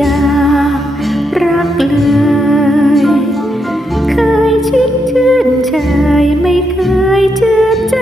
จากรักเลย เคยชิดชื่นใจไม่เคยจืดใจ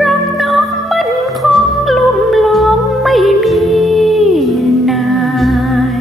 รักน้องมันคงลุ่มหลงไม่มีนาย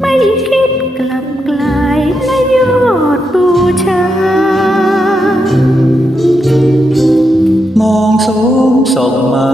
ไม่คิดกลับกลายและยอดบูชา มองสูงส่งมา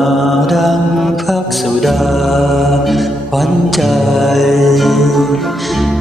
ใจ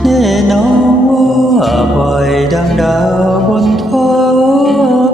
แน่นอนว่าปล่อยดังดาวบนท้อง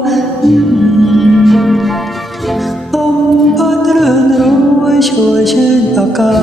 ลมพัดรื่นรู้ไวยช่วยชื่นปากกา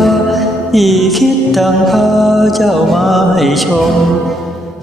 อีคิดดังพาเจ้ามาให้ชม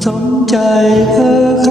สมใจเธอค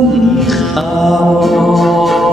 ำเอา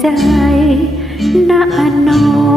ใจนะอนง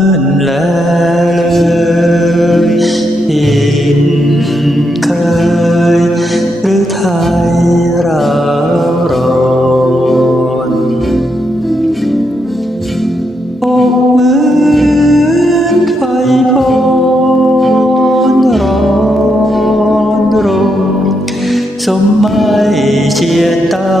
ียตา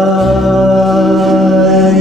ย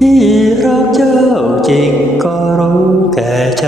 ที่รักเจ้าจริงก็รู้แก่ใจ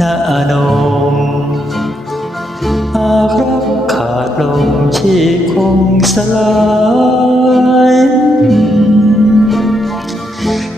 นะอนงหากรักขาดลงชีพคงสลาย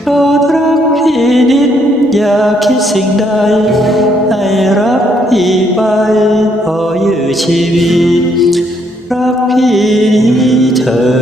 โปรดรักพี่นิดอย่าคิดสิ่งใด ให้รักพี่ไปพอยื้อชีวิต 恨